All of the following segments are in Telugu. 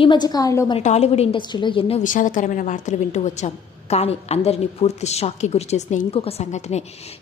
ఈ మధ్య కాలంలో మన టాలీవుడ్ ఇండస్ట్రీలో ఎన్నో విషాదకరమైన వార్తలు వింటూ వచ్చాం. కానీ అందరినీ పూర్తి షాక్కి గురి చేసిన ఇంకొక సంఘటనే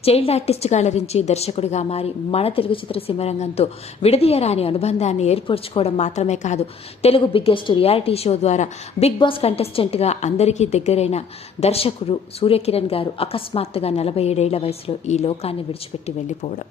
చైల్డ్ ఆర్టిస్ట్గా అలరించి దర్శకుడిగా మారి మన తెలుగు చిత్రసీమ రంగంతో విడదీయరాని అనుబంధాన్ని ఏర్పరచుకోవడం మాత్రమే కాదు తెలుగు బిగ్గెస్ట్ రియాలిటీ షో ద్వారా బిగ్ బాస్ కంటెస్టెంట్గా అందరికీ దగ్గరైన దర్శకుడు సూర్యకిరణ్ గారు అకస్మాత్తుగా నలభై ఏడేళ్ళ వయసులో ఈ లోకాన్ని విడిచిపెట్టి వెళ్ళిపోవడం.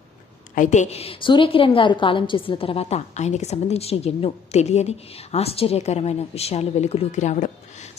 అయితే సూర్యకిరణ్ గారు కాలం చేసిన తర్వాత ఆయనకి సంబంధించిన ఎన్నో తెలియని ఆశ్చర్యకరమైన విషయాలు వెలుగులోకి రావడం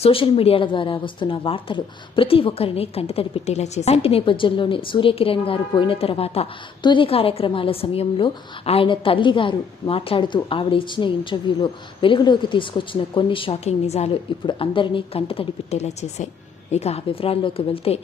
సోషల్ మీడియాల ద్వారా వస్తున్న వార్తలు ప్రతి ఒక్కరిని కంటతడి పెట్టేలా చేశాయి. అలాంటి నేపథ్యంలోనే సూర్యకిరణ్ గారు పోయిన తర్వాత తుది కార్యక్రమాల సమయంలో ఆయన తల్లి గారు మాట్లాడుతూ ఆవిడ ఇచ్చిన ఇంటర్వ్యూలో వెలుగులోకి తీసుకొచ్చిన కొన్ని షాకింగ్ నిజాలు ఇప్పుడు అందరినీ కంటతడి పెట్టేలా చేశాయి. ఇక ఆ వివరాల్లోకి వెళ్తే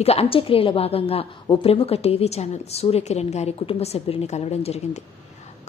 ఇక అంత్యక్రియల భాగంగా ఓ ప్రముఖ టీవీ ఛానల్ సూర్యకిరణ్ గారి కుటుంబ సభ్యుడిని కలవడం జరిగింది.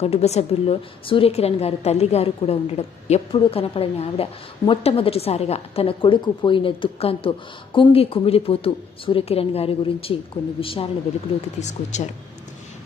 కుటుంబ సభ్యుల్లో సూర్యకిరణ్ గారు తల్లిగారు కూడా ఉండడం ఎప్పుడూ కనపడని ఆవిడ మొట్టమొదటిసారిగా తన కొడుకు పోయిన దుఃఖంతో కుంగి కుమిలిపోతూ సూర్యకిరణ్ గారి గురించి కొన్ని విషయాలను వెలుగులోకి తీసుకొచ్చారు.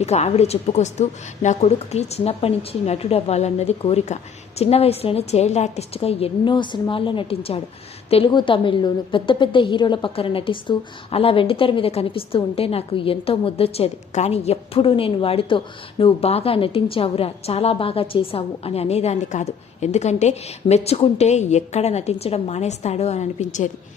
ఇక ఆవిడ చెప్పుకొస్తూ నా కొడుకుకి చిన్నప్పటి నుంచి నటుడు అవ్వాలన్నది కోరిక. చిన్న వయసులోనే చైల్డ్ ఆర్టిస్ట్గా ఎన్నో సినిమాల్లో నటించాడు. తెలుగు తమిళ్ళోను పెద్ద పెద్ద హీరోల పక్కన నటిస్తూ అలా వెండితెర మీద కనిపిస్తూ ఉంటే నాకు ఎంతో ముద్దొచ్చేది. కానీ ఎప్పుడూ నేను వాడితో నువ్వు బాగా నటించావురా చాలా బాగా చేశావు అని అనేదాన్ని కాదు. ఎందుకంటే మెచ్చుకుంటే ఎక్కడ నటించడం మానేస్తాడో అని అనిపించేది.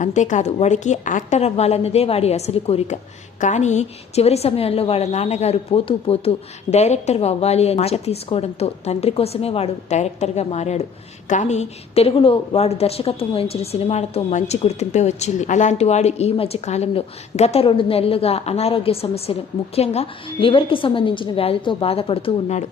అంతేకాదు వాడికి యాక్టర్ అవ్వాలన్నదే వాడి అసలు కోరిక. కానీ చివరి సమయంలో వాళ్ళ నాన్నగారు పోతూ పోతూ డైరెక్టర్ అవ్వాలి అని మాట తీసుకోవడంతో తండ్రి కోసమే వాడు డైరెక్టర్గా మారాడు. కానీ తెలుగులో వాడు దర్శకత్వం వహించిన సినిమాలతో మంచి గుర్తింపే వచ్చింది. అలాంటి వాడు ఈ మధ్య కాలంలో గత రెండు నెలలుగా అనారోగ్య సమస్యలు ముఖ్యంగా లివర్కి సంబంధించిన వ్యాధితో బాధపడుతూ ఉన్నాడు.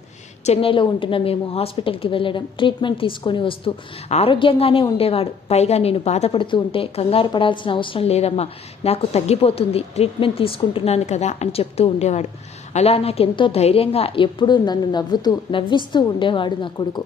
చెన్నైలో ఉంటున్న మేము హాస్పిటల్కి వెళ్ళడం ట్రీట్మెంట్ తీసుకొని వస్తూ ఆరోగ్యంగానే ఉండేవాడు. పైగా నేను బాధపడుతూ ఉంటే కంగారు పడాల్సిన అవసరం లేదమ్మా నాకు తగ్గిపోతుంది ట్రీట్మెంట్ తీసుకుంటున్నాను కదా అని చెప్తూ ఉండేవాడు. అలా నాకెంతో ధైర్యంగా ఎప్పుడూ నన్ను నవ్వుతూ నవ్విస్తూ ఉండేవాడు నా కొడుకు.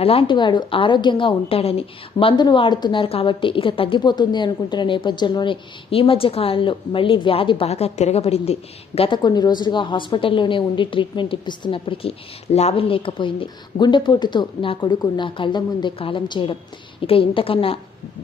అలాంటి వాడు ఆరోగ్యంగా ఉంటాడని మందులు వాడుతున్నారు కాబట్టి ఇక తగ్గిపోతుంది అనుకుంటున్న నేపథ్యంలోనే ఈ మధ్య కాలంలో మళ్ళీ వ్యాధి బాగా తిరగబడింది. గత కొన్ని రోజులుగా హాస్పిటల్లోనే ఉండి ట్రీట్మెంట్ ఇప్పిస్తున్నప్పటికీ లాభం లేకపోయింది. గుండెపోటుతో నా కొడుకు నా కళ్ళ ముందే కాలం చేయడం. ఇక ఇంతకన్నా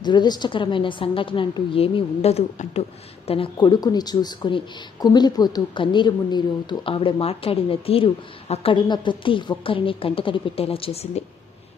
దురదృష్టకరమైన సంఘటన అంటూ ఏమీ ఉండదు అంటూ తన కొడుకుని చూసుకుని కుమిలిపోతూ కన్నీరు మున్నీరు అవుతూ ఆవిడ మాట్లాడిన తీరు అక్కడున్న ప్రతి ఒక్కరిని కంటతడి పెట్టేలా చేసింది.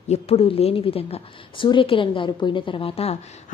ఎప్పుడూ లేని విధంగా సూర్యకిరణ్ గారు పోయిన తర్వాత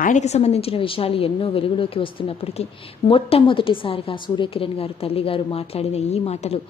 ఆయనకి సంబంధించిన విషయాలు ఎన్నో వెలుగులోకి వస్తున్నప్పటికీ మొట్టమొదటిసారిగా సూర్యకిరణ్ గారు తల్లి గారు మాట్లాడిన ఈ మాటలు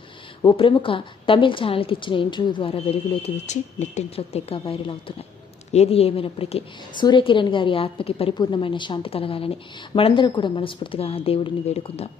ఓ ప్రముఖ తమిళ్ ఛానల్కి ఇచ్చిన ఇంటర్వ్యూ ద్వారా వెలుగులోకి వచ్చి నెట్టింట్లో తెగ వైరల్ అవుతున్నాయి. ఏది ఏమైనప్పటికీ సూర్యకిరణ్ గారి ఆత్మకి పరిపూర్ణమైన శాంతి కలగాలని మనందరం కూడా మనస్ఫూర్తిగా ఆ దేవుడిని వేడుకుందాం.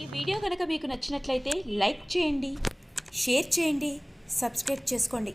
ఈ వీడియో కనుక మీకు నచ్చినట్లయితే లైక్ చేయండి షేర్ చేయండి సబ్స్క్రైబ్ చేసుకోండి.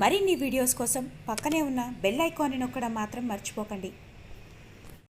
మరిన్ని వీడియోస్ కోసం పక్కనే ఉన్న బెల్ ఐకాన్ని నొక్కడం మాత్రం మర్చిపోకండి.